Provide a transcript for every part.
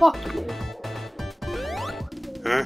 Fuck you. Huh?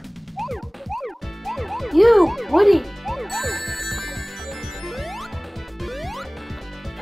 You, Woody.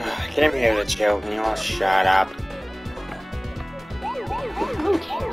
I came here to chill. Can you all shut up? I don't care.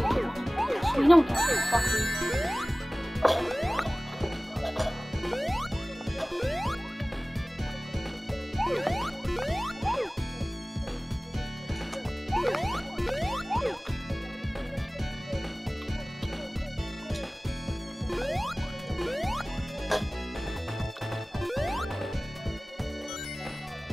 Don't care. Fuck you.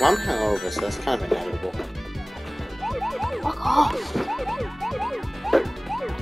Well, I'm hungover, so that's kind of inevitable.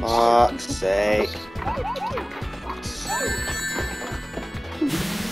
Fuck's sake.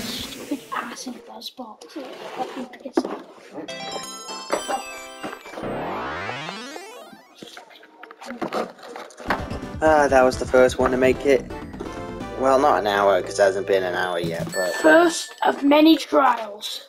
Stupid Buzzbox. Fucking piss. Ah, that was the first one to make it. Well, not an hour, because it hasn't been an hour yet, but. First of many trials.